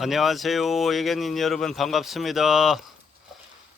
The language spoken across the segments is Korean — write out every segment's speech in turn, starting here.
안녕하세요. 예견인 여러분 반갑습니다.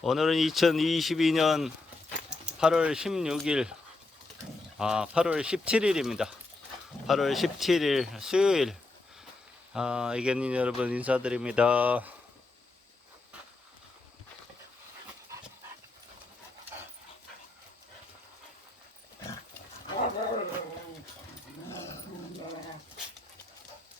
오늘은 2022년 8월 16일, 아, 8월 17일입니다. 8월 17일 수요일. 아, 예견인 여러분 인사드립니다.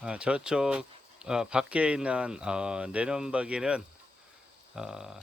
아, 저쪽 어, 밖에 있는 어, 내년박이는 어,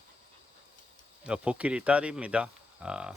어, 복길이 딸입니다. 아,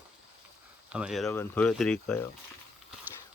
한번 여러분 보여드릴까요?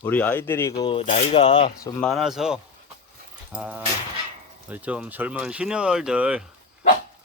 우리 아이들이 그 나이가 좀 많아서 아, 좀 젊은 시니어들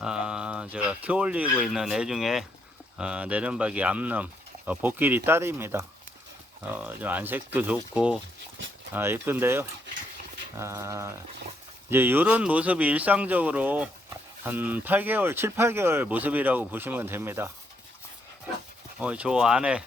아, 제가 키워올리고 있는 애 중에 어, 내년박이 암놈 어, 복길이 딸입니다. 어, 좀 안색도 좋고 아, 예쁜데요. 아, 이제 이런 모습이 일상적으로 한 8개월, 7, 8개월 모습이라고 보시면 됩니다. 어, 저 안에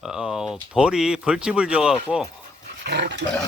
어, 벌이 벌집을 줘갖고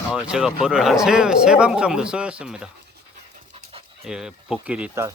어, 제가 벌을 한 세 세 방 정도 쏘였습니다. 예, 복길이 딸.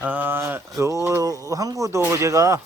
아, 요 항구도 제가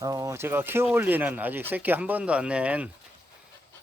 어, 제가 키워 올리는 아직 새끼 한 번도 안 낸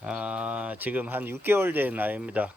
아, 지금 한 6개월 된 나이입니다.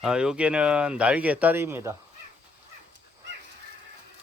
아, 요게는 날개 딸입니다.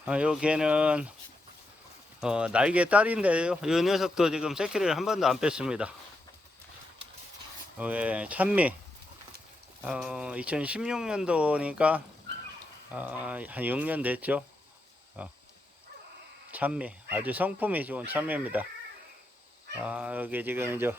아, 요게는 어, 날개 딸인데요. 이 녀석도 지금 새끼를 한 번도 안 뺐습니다. 어, 예, 찬미. 어, 2016년도니까 어, 한 6년 됐죠. 어, 찬미. 아주 성품이 좋은 찬미입니다. 아, 여기 지금 이제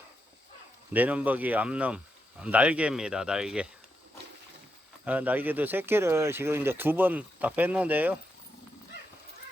내눈버기 암놈 날개입니다 날개. 아, 날개도 새끼를 지금 이제 두번딱 뺐는데요.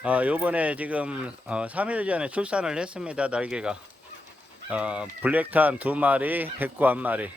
아, 요번에 지금 어, 3일 전에 출산을 했습니다 날개가. 어, 블랙탄 두 마리 백구 한 마리.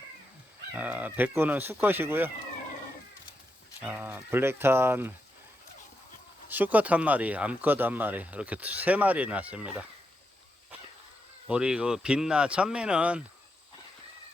아, 백구는 수컷이고요. 아, 블랙탄 수컷 한 마리 암컷 한 마리 이렇게 세 마리 났습니다. 우리 그 빛나 천미는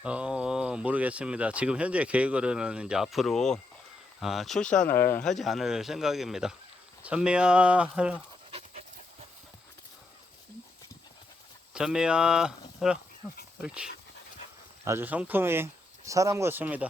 어, 모르겠습니다. 지금 현재 계획으로는 이제 앞으로 아, 출산을 하지 않을 생각입니다. 천미야, 하라. 천미야, 하라. 옳지. 아주 성품이 사람 같습니다.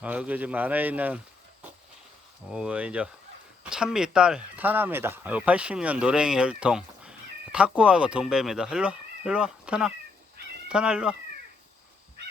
아, 여기 지금 안에 있는, 오, 이제, 찬미 딸, 타나입니다. 80년 노랭이 혈통. 탁구하고 동배입니다. 일로 와, 일로 와, 타나, 타나 일로 와.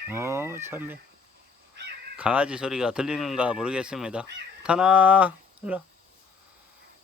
어, 참 강아지 소리가 들리는가 모르겠습니다. 타나, 일로 와.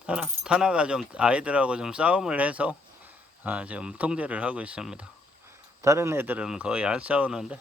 타나, 타나가 좀 아이들하고 좀 싸움을 해서 아, 지금 통제를 하고 있습니다. 다른 애들은 거의 안 싸우는데.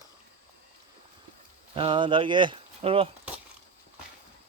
아, 날개, 일로 와.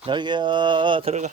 날개야, 들어가.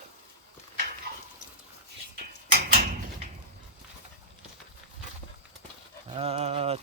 아,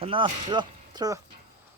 하나, 일로 와, 들어가,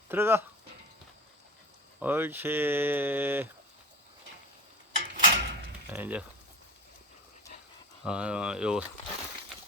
들어가. 옳지. 자, 이제, 어, 요,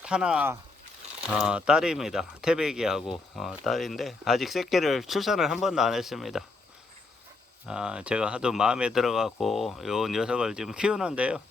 타나, 어, 딸입니다. 태백이하고 어, 딸인데 아직 새끼를 출산을 한 번도 안 했습니다. 아, 제가 하도 마음에 들어갖고 요 녀석을 지금 키우는데요.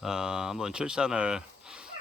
아, 한번 출산을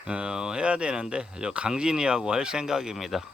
어, 해야 되는데 저 강진이하고 할 생각입니다.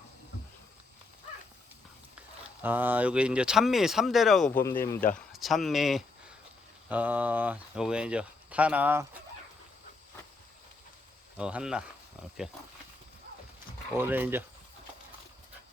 아, 여기 이제 찬미 3대라고 보면 됩니다. 찬미 어, 요게 이제 타나 어, 한나 이렇게 오늘 이제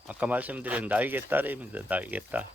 아까 말씀드린 날개딸입니다. 날개딸.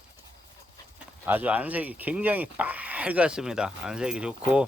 아주 안색이 굉장히 빨갛습니다. 안색이 좋고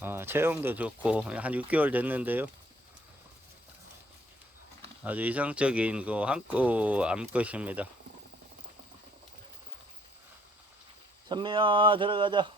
어, 체형도 좋고 한 6개월 됐는데요. 아주 이상적인 그 한꾸 암컷입니다. 선미야 들어가자.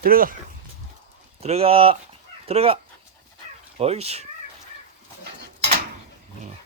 들어가. 들어가. 들어가. 옳지. 음,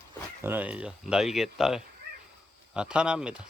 저는 이제 날개 딸. 아, 탄합니다.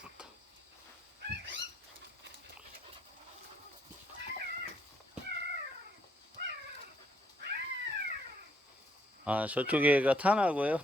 아, 저쪽에가 탄하고요.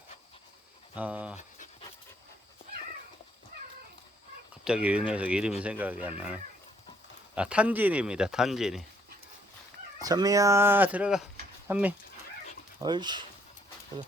아, 갑자기 이 녀석 이름이 생각이 안 나네. 아, 탄진입니다. 탄진이. 선미야, 들어가. 선미. 들어가.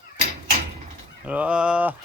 들어와.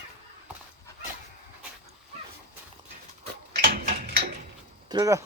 들어가.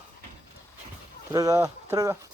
들어가. 들어가.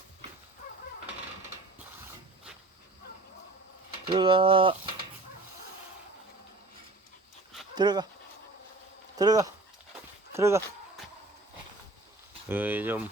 들어가. 들어가. 들어가. 들어가. 어, 좀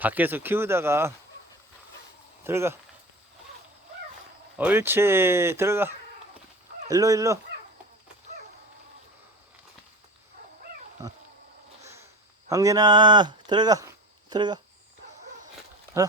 밖에서 키우다가 들어가. 옳지. 들어가. 일로 일로. 어. 황진아 들어가. 들어가. 어.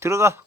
들어가.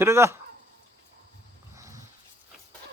들어가.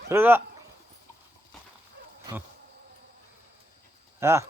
들어가. 어. 야.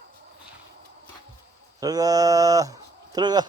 들어가. 들어가.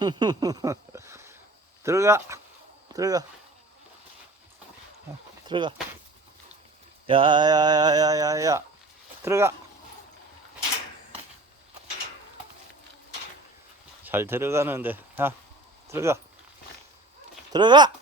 들어가. 들어가. 어, 들어가. 야야야야야야. 들어가. 잘 들어가는데. 야. 들어가. 들어가.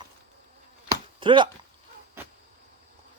들어가.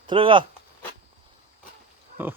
들어가.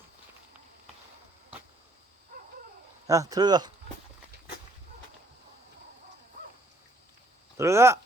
야, 들어가. 들어가.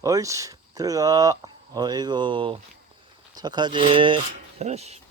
옳지. 들어가. 어이구. 착하지. 잘했어.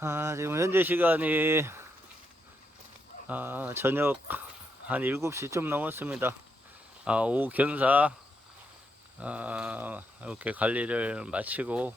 아, 지금 현재 시간이 아, 저녁 한 7시 좀 넘었습니다. 아, 오후 견사 아, 이렇게 관리를 마치고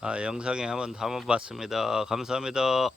아, 영상에 한번 담아봤습니다. 감사합니다.